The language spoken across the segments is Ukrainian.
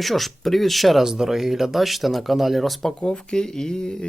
Ну що ж, привіт ще раз, дорогі глядачі, на каналі Розпаковки. І,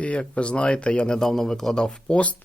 як ви знаєте, я недавно викладав пост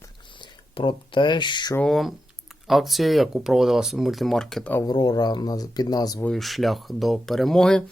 про те, що акція, яку проводила мультимаркет Аврора під назвою Шлях до перемоги,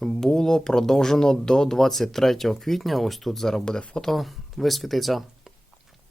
було продовжено до 23 квітня. Ось тут зараз буде фото висвітиться.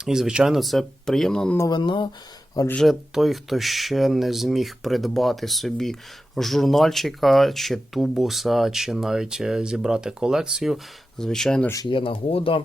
І, звичайно, це приємна новина, адже той, хто ще не зміг придбати собі журнальчика, чи тубуса, чи навіть е, зібрати колекцію, звичайно ж, є нагода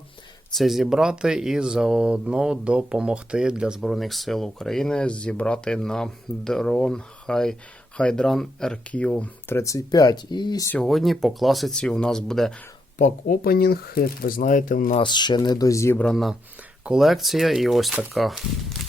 це зібрати і заодно допомогти для Збройних сил України зібрати на дрон High- Hydran RQ35. І сьогодні по класиці у нас буде пак-опенінг. Як ви знаєте, у нас ще не дозібрана колекція, і ось така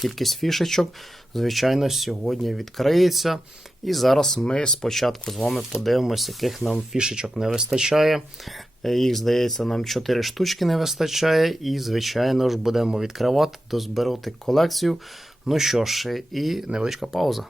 кількість фішечок. Звичайно, сьогодні відкриється. І зараз ми спочатку з вами подивимося, яких нам фішечок не вистачає. Їх, здається, нам 4 штучки не вистачає. І, звичайно ж, будемо відкривати, дозбирати колекцію. Ну що ж, і невеличка пауза.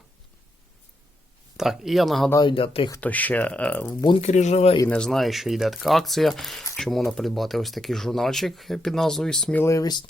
Так, і я нагадаю для тих, хто ще е, в бункері живе і не знає, що йде така акція, що можна придбати ось такий журнальчик під назвою Сміливість.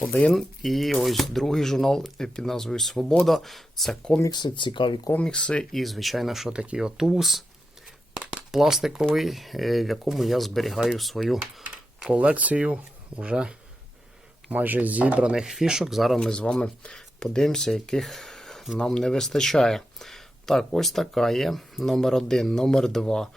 Один і ось другий журнал під назвою Свобода. Це комікси, цікаві комікси, і, звичайно, що такий отус пластиковий, е, в якому я зберігаю свою колекцію вже майже зібраних фішок. Зараз ми з вами подивимося, яких нам не вистачає. Так, ось така є. Номер 1, номер 2.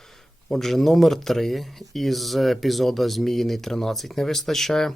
Отже, номер 3 із епізоду Зміїний 13 не вистачає.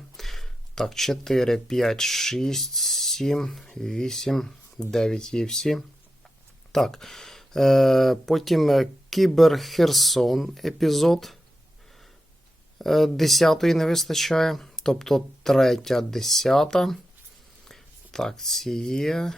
Так, 4, 5, 6, 7, 8, 9 є всі. Так. Е, потім е, Кібер Херсон епізод. Е, 10 не вистачає. Тобто третя, 10. Так, ці є.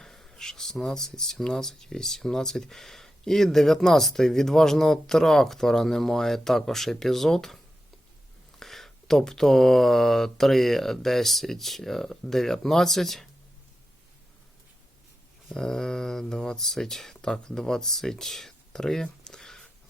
16, 17, 18. І 19 відважного трактора немає також епізод. Тобто 3, 10, е, 19. Е, 20, так, 23,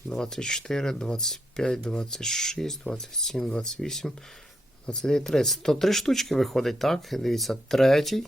24, 25, 26, 27, 28, 29, 30. То три штучки виходить, так? Дивіться, третій.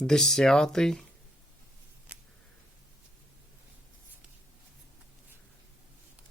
Десятий.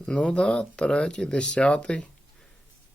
Ну да, третій, десятий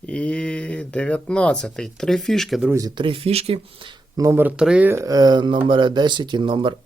і дев'ятнадцятий. Три фішки, друзі. Три фішки. Номер 3, номер 10 і номер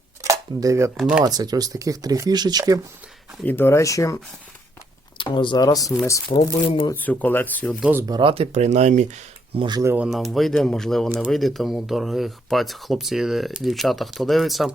19. Ось таких три фішечки. І, до речі, зараз ми спробуємо цю колекцію дозбирати. Принаймні, можливо, нам вийде, можливо, не вийде. Тому, дорогих паць, хлопці і дівчата, хто дивиться,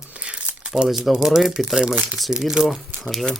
палець догори, підтримайте це відео. Адже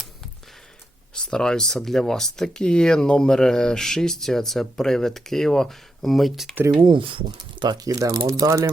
стараюся для вас. Такі номер 6 це привид Києва. Мить тріумфу. Так, йдемо далі.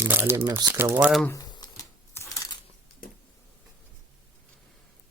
Далі ми вскриваємо.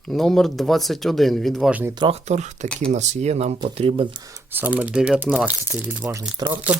Номер 21. Відважний трактор. Такий в нас є. Нам потрібен саме 19 відважний трактор.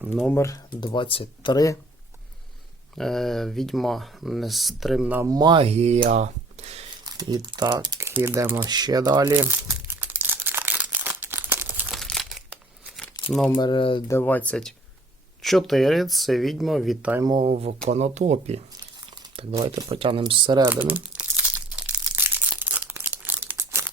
Номер 23. Е, Відьма нестримна магія. І так, йдемо ще далі. Номер 24. Це відьма. Вітаємо в конотопі. Так, давайте потягнемо зсередини.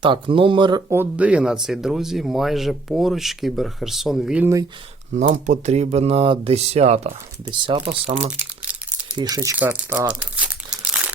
Так, номер 11, друзі. Майже поруч. Кібер Херсон вільний. Нам потрібна 10. 10 саме фішечка. Так.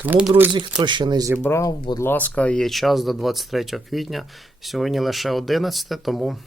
Тому, друзі, хто ще не зібрав, будь ласка, є час до 23 квітня. Сьогодні лише 11, тому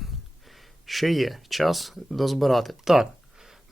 ще є час дозбирати. Так.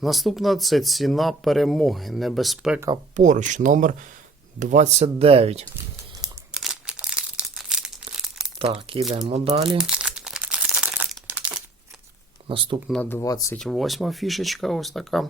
Наступна це ціна перемоги. Небезпека поруч. Номер 29. Так, ідемо далі. Наступна 28 фішечка. Ось така.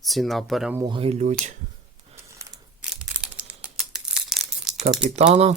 Ціна перемоги лють. Капітана.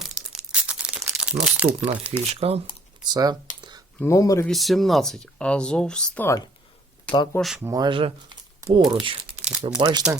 Наступна фішка. Це номер 18. Азовсталь. також майже поруч. Як ви бачите.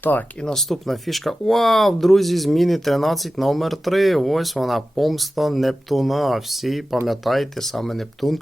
Так, і наступна фішка. Вау, друзі, зміни 13 номер 3. Ось вона, помста Нептуна. Всі пам'ятаєте, саме Нептун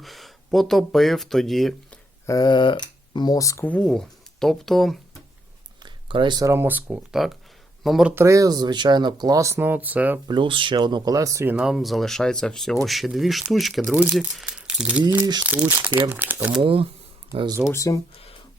потопив тоді е, Москву. Тобто крейсера Москву. Так? Номер 3, звичайно, класно. Це плюс ще одну колекцію. І нам залишається всього ще дві штучки, друзі. Дві штучки. Тому зовсім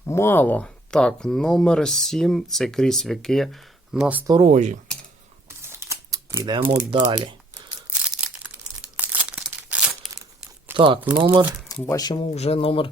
мало. Так, номер 7 це крізь віки насторожі. Йдемо далі. Так, номер, бачимо вже номер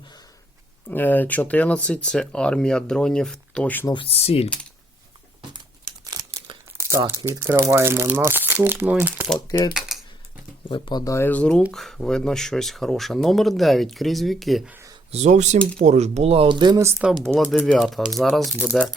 е, 14 це армія дронів точно в ціль. Так, відкриваємо наступний пакет. Випадає з рук. Видно щось хороше. Номер 9 крізь віки. Зовсім поруч була 11, була 9. Зараз буде,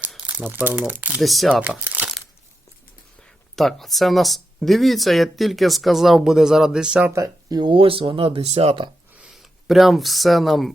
напевно, 10. Так, а це в нас. Дивіться, я тільки сказав, буде зараз 10. І ось вона 10. Прям все нам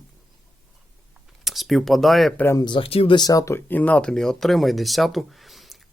співпадає. Прям захотів 10 і на тобі отримай 10.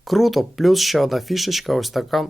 Круто. Плюс ще одна фішечка, ось така.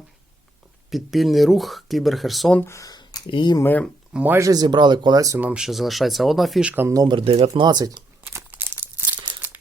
Підпільний рух, Кібер Херсон. І ми майже зібрали колекцію. Нам ще залишається одна фішка, номер 19.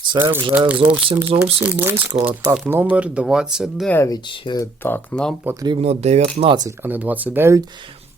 Це вже зовсім зовсім близько. Так, номер 29. Е, Так, нам потрібно 19, а не 29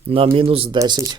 на мінус 10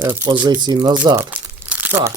е, позицій назад. Так.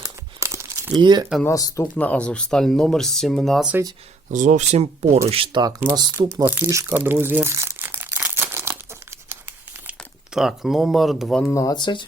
І наступна Азовсталь номер 17. Зовсім поруч. Так, наступна фішка, друзі. Так, номер 12.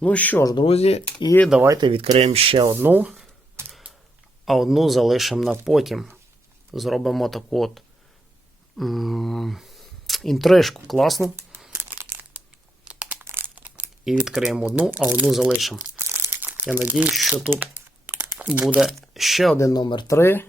Ну що ж, друзі, і давайте відкриємо ще одну. А одну залишимо на потім. Зробимо таку от інтрижку. Класно. І відкриємо одну, а одну залишимо. Я надіюсь, що тут буде ще один номер 3.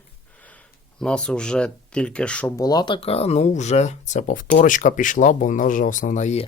У нас вже тільки що була така, ну вже це повторочка пішла, бо в нас вже основна є.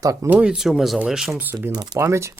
Так, ну і цю ми залишимо собі на пам'ять.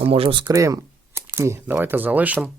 А може вскриємо? Ні, давайте залишимо.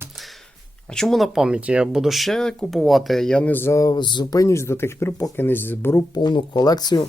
А чому на пам'яті? Я буду ще купувати. Я не зупинюсь до тих пір, поки не зберу повну колекцію.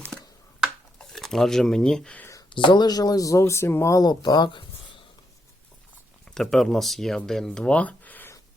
Адже мені залишилось зовсім мало, так. Тепер у нас є один, два,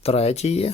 третій.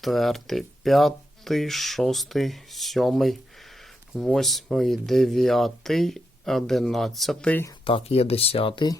Четвертий, п'ятий, шостий, сьомий, восьмий, дев'ятий, одинадцятий. Так, є десятий.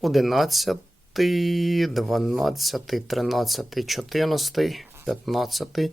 Одинадцятий, дванадцятий, тринадцятий, чотирнадцятий, п'ятнадцятий,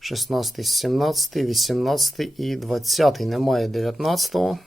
шістнадцятий, сімнадцятий, вісімнадцятий і двадцятий. Немає дев'ятнадцятого.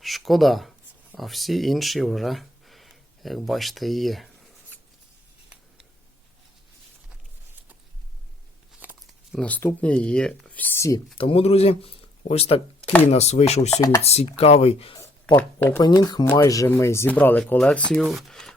Шкода. А всі інші вже, як бачите, є. Наступні є всі. Тому, друзі, ось такий у нас вийшов сьогодні цікавий пак-опенінг. Майже ми зібрали колекцію,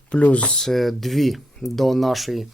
плюс е, дві до нашої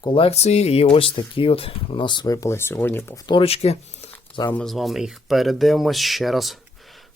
колекції. І ось такі от у нас випали сьогодні повторочки. Зараз ми з вами їх передивимось ще раз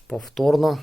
повторно.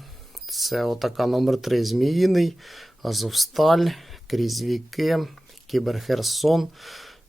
Це отака номер 3 Зміїний, Азовсталь, Крізь віки, Кіберхерсон.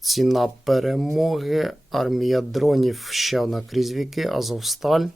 Ціна перемоги, армія дронів, ще одна крізь віки, Азовсталь.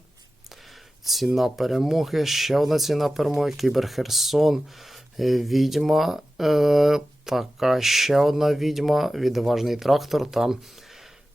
Ціна перемоги, ще одна ціна перемоги, Кіберхерсон, е, відьма. Е, така ще одна відьма, відважний трактор. Там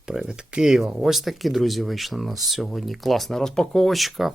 привід Києва. Ось такі, друзі, вийшли у нас сьогодні. Класна розпаковочка.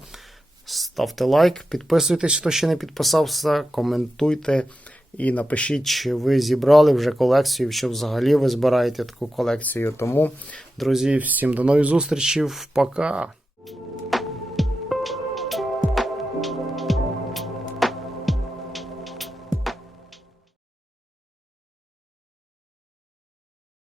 Ставте лайк, підписуйтесь, хто ще не підписався, коментуйте. І напишіть, чи ви зібрали вже колекцію, чи взагалі ви збираєте таку колекцію. Тому, друзі, всім до нових зустрічей. Пока!